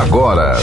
agora.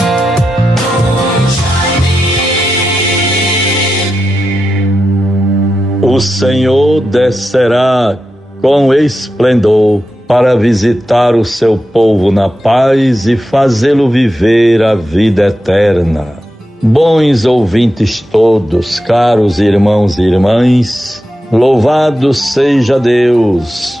O Senhor descerá com esplendor para visitar o seu povo na paz e fazê-lo viver a vida eterna. Bons ouvintes todos, caros irmãos e irmãs, louvado seja Deus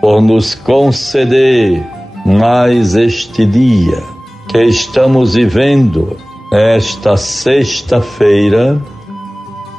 por nos conceder mais este dia que estamos vivendo, esta sexta-feira,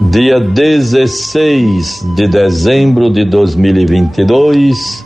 dia 16 de dezembro de 2022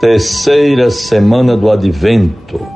terceira semana do Advento.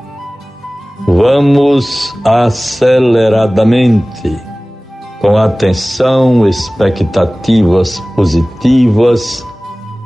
Vamos aceleradamente, com atenção, expectativas positivas,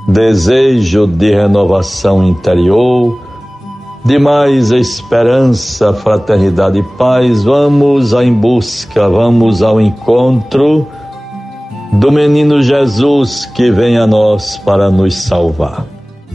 desejo de renovação interior, de mais esperança, fraternidade e paz, vamos em busca, vamos ao encontro do menino Jesus que vem a nós para nos salvar.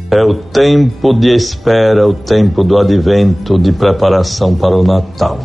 É o tempo de espera, o tempo do advento, de preparação para o Natal.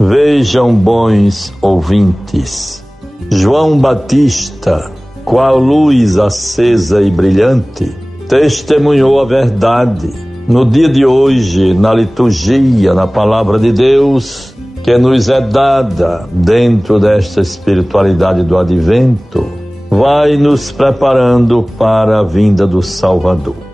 Vejam, bons ouvintes, João Batista, qual luz acesa e brilhante, testemunhou a verdade. No dia de hoje, na liturgia, na palavra de Deus, que nos é dada dentro desta espiritualidade do advento, vai nos preparando para a vinda do Salvador.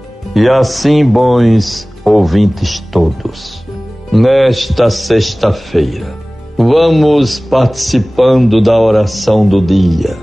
E assim, bons ouvintes todos, nesta sexta-feira, vamos participando da oração do dia,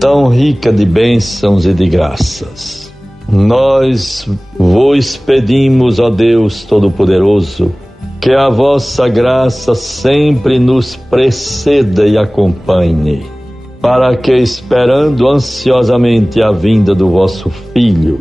tão rica de bênçãos e de graças. Nós vos pedimos, ó Deus Todo-Poderoso, que a vossa graça sempre nos preceda e acompanhe, para que, esperando ansiosamente a vinda do vosso Filho,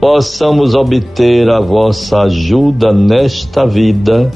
possamos obter a vossa ajuda nesta vida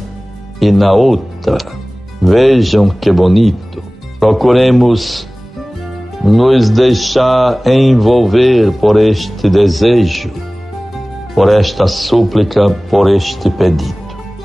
e na outra. Vejam que bonito. Procuremos nos deixar envolver por este desejo, por esta súplica, por este pedido.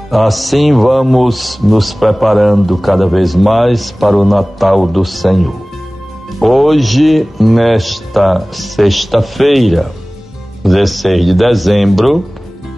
Assim vamos nos preparando cada vez mais para o Natal do Senhor. Hoje, nesta sexta-feira, 16 de dezembro,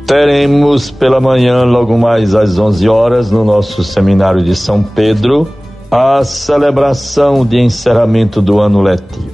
teremos pela manhã, logo mais às 11 horas, no nosso seminário de São Pedro, a celebração de encerramento do ano letivo.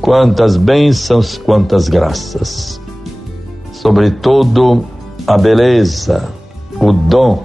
Quantas bênçãos, quantas graças. Sobretudo a beleza, o dom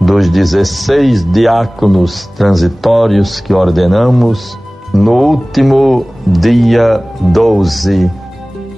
dos 16 diáconos transitórios que ordenamos no último dia 12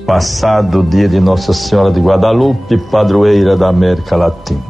passado dia de Nossa Senhora de Guadalupe, padroeira da América Latina.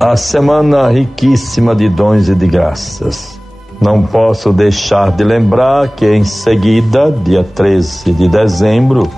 A semana riquíssima de dons e de graças. Não posso deixar de lembrar que em seguida, dia 13 de dezembro,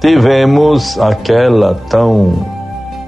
tivemos aquela tão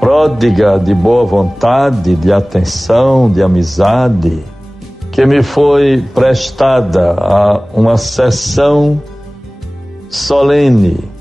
pródiga de boa vontade, de atenção, de amizade, que me foi prestada a uma sessão solene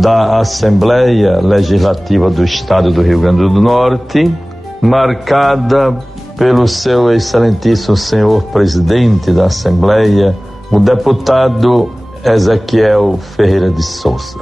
da Assembleia Legislativa do Estado do Rio Grande do Norte, marcada pelo seu excelentíssimo senhor presidente da Assembleia, o deputado Ezequiel Ferreira de Souza.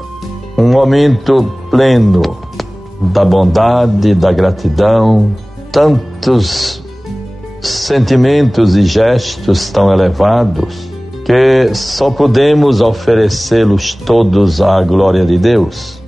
Um momento pleno da bondade, da gratidão, tantos sentimentos e gestos tão elevados que só podemos oferecê-los todos à glória de Deus,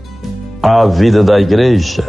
à vida da igreja,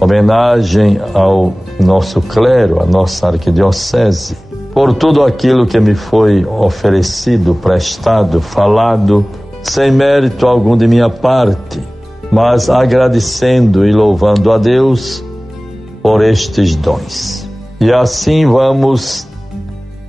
homenagem ao nosso clero, à nossa arquidiocese, por tudo aquilo que me foi oferecido, prestado, falado, sem mérito algum de minha parte, mas agradecendo e louvando a Deus por estes dons. E assim vamos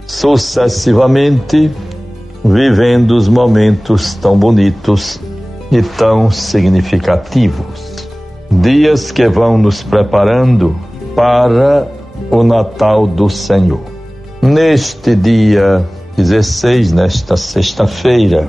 sucessivamente vivendo os momentos tão bonitos e tão significativos. Dias que vão nos preparando para o Natal do Senhor. Neste dia 16, nesta sexta-feira.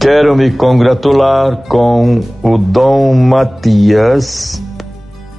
Quero me congratular com o Dom Matias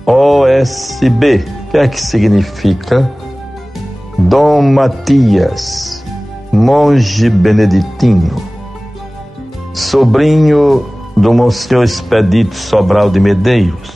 OSB. O que é que significa? Dom Matias, monge beneditino, sobrinho do Monsenhor Expedito Sobral de Medeiros,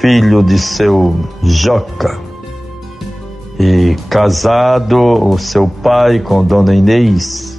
filho de seu Joca, e casado o seu pai com Dona Inês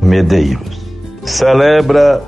Medeiros. Celebra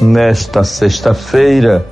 nesta sexta-feira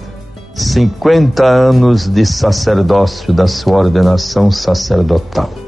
50 anos de sacerdócio da sua ordenação sacerdotal.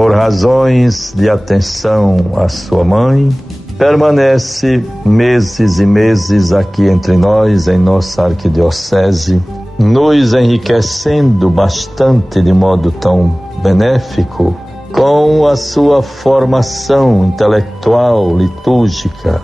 Por razões de atenção à sua mãe, permanece meses e meses aqui entre nós, em nossa arquidiocese, nos enriquecendo bastante de modo tão benéfico com a sua formação intelectual, litúrgica,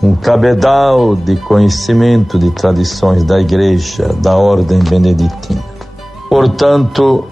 um cabedal de conhecimento de tradições da Igreja, da Ordem Beneditina. Portanto,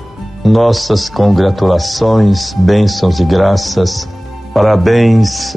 nossas congratulações, bênçãos e graças, parabéns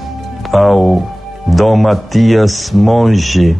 ao Dom Matias Monge,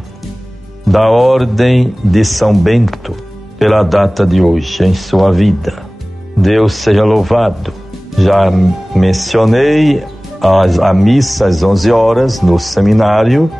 da Ordem de São Bento, pela data de hoje em sua vida. Deus seja louvado. Já mencionei a, a missa às 11 horas no seminário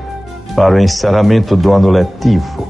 para o encerramento do ano letivo.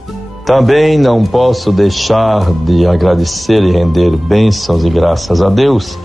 Também não posso deixar de agradecer e render bênçãos e graças a Deus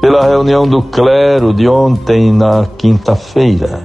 pela reunião do clero de ontem na quinta-feira.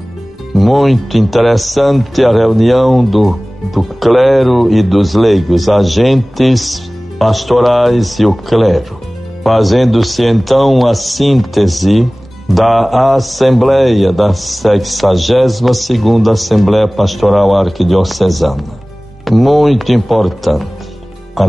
Muito interessante a reunião do, do clero e dos leigos, agentes pastorais e o clero, fazendo-se então a síntese da Assembleia da 62 segunda Assembleia Pastoral Arquidiocesana. Muito importante.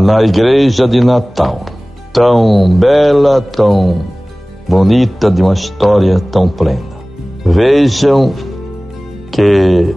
Na igreja de Natal, tão bela, tão bonita, de uma história tão plena. Vejam que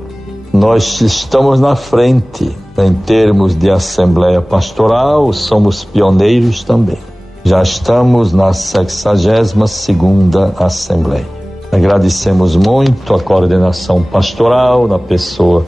nós estamos na frente em termos de Assembleia Pastoral, somos pioneiros também. Já estamos na 62ª Assembleia. Agradecemos muito a coordenação pastoral na pessoa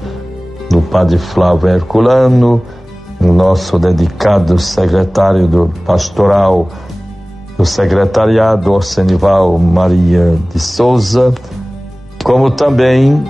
do Padre Flávio Herculano, o nosso dedicado secretário do pastoral do secretariado Orsenival Maria de Souza, como também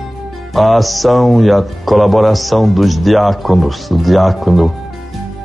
a ação e a colaboração dos diáconos, o diácono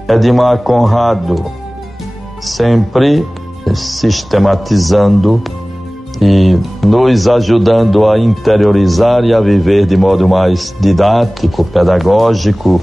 Edmar Conrado, sempre sistematizando e nos ajudando a interiorizar e a viver de modo mais didático, pedagógico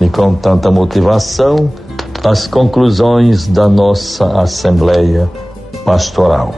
e com tanta motivação as conclusões da nossa Assembleia Pastoral.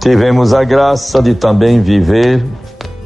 Tivemos a graça de também viver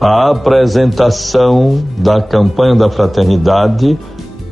a apresentação da campanha da fraternidade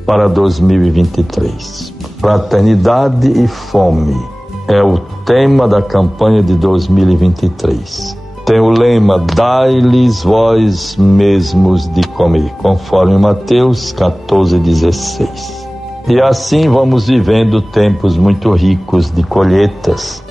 para 2023. Fraternidade e fome é o tema da campanha de 2023. Tem o lema Dai-lhes vós mesmos de comer, conforme Mateus 14:16. E assim vamos vivendo tempos muito ricos de colheitas,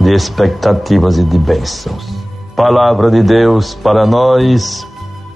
de expectativas e de bênçãos. Palavra de Deus para nós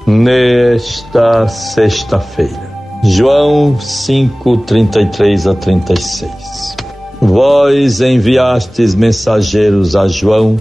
nesta sexta-feira. João 5, 33 a 36. Vós enviastes mensageiros a João,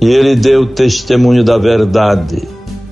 e ele deu testemunho da verdade.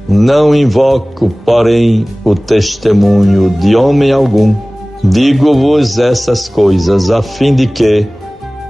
Não invoco, porém, o testemunho de homem algum. Digo-vos essas coisas, a fim de que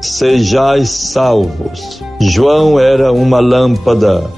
sejais salvos. João era uma lâmpada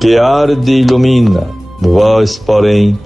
que arde e ilumina. Vós, porém,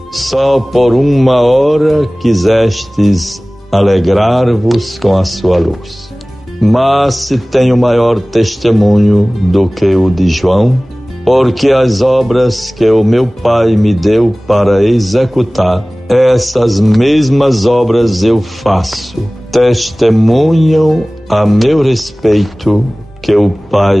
só por uma hora quisestes alegrar-vos com a sua luz. Mas se tenho maior testemunho do que o de João, porque as obras que o meu Pai me deu para executar, essas mesmas obras eu faço, testemunham a meu respeito que o Pai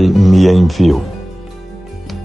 me enviou.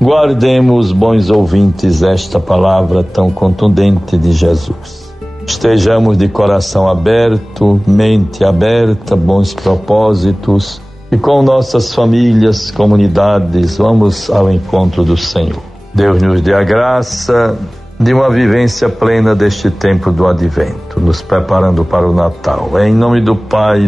Guardemos, bons ouvintes, esta palavra tão contundente de Jesus. Estejamos de coração aberto, mente aberta, bons propósitos, e com nossas famílias, comunidades, vamos ao encontro do Senhor. Deus nos dê a graça de uma vivência plena deste tempo do advento, nos preparando para o Natal. Em nome do Pai,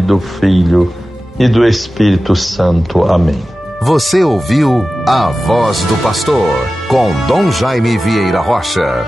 do Filho e do Espírito Santo. Amém. Você ouviu a voz do pastor com Dom Jaime Vieira Rocha.